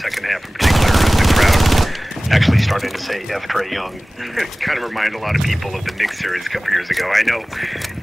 second half in particular, the crowd actually starting to say F. Trae Young. Mm-hmm. kind of remind a lot of people of the Knicks series a couple years ago. I know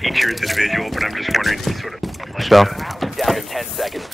each year is individual, but I'm just wondering sort of. Like So. that. Down to 10 seconds.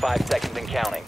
Five seconds and counting.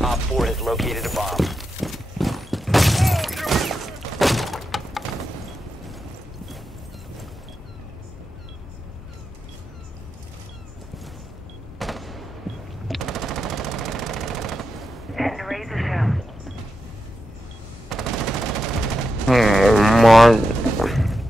OpFor has located a bomb.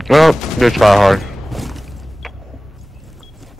Well, they try hard.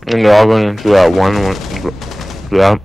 And they're all going into that one one. Yeah.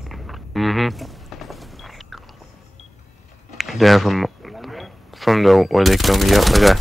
Mm-hmm. Then from from the where they killed me up like that.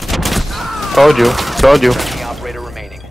Told you. Told you. Friendly operator remaining.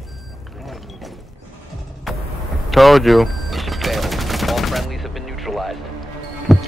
Told you. Mission failed. All friendlies have been neutralized.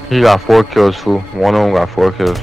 He got four kills, fool. One of them got four kills.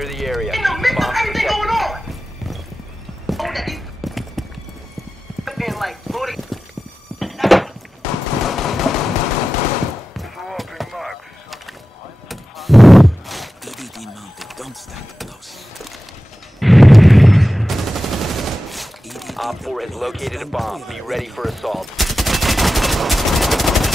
Secure the area. in the midst of everything going on. Oh, that. Been like, Lordy. EDD mounted. Don't stand close. OpFor has located a bomb. Be ready for assault.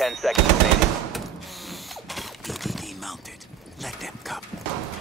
10 seconds remaining. EDD mounted. Let them come.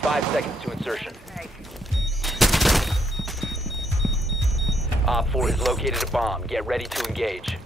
Five seconds to insertion. OpFor has located a bomb. Get ready to engage.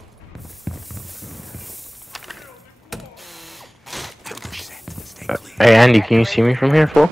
Ambush set. Stay Uh. Hey Andy, can you see me from here, fool?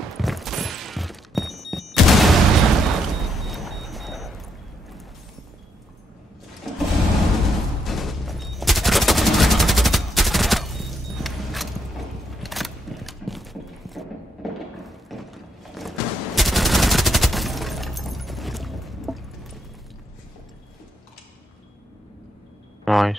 Nice.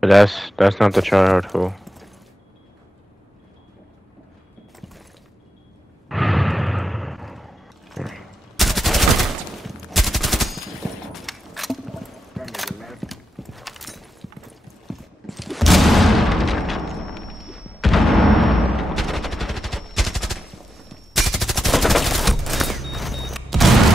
But that's that's not the tryhard fool.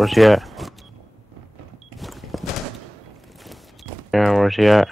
Where's he at? Yeah, where's he at?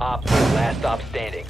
Op last stop standing.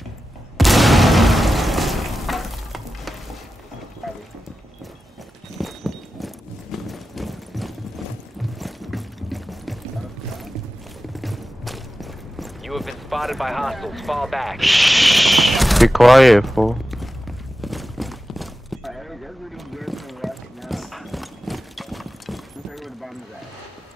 You have been spotted by hostiles. Fall back. Shh. Be quiet, fool.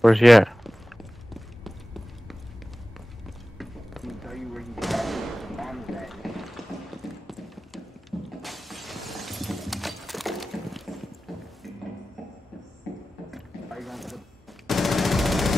Where's he at?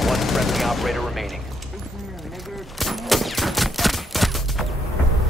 One friendly operator remaining.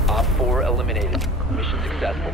Op 4 eliminated. Mission successful.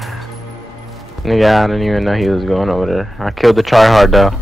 Nigga, I didn't even know he was going over there. I killed the tryhard though.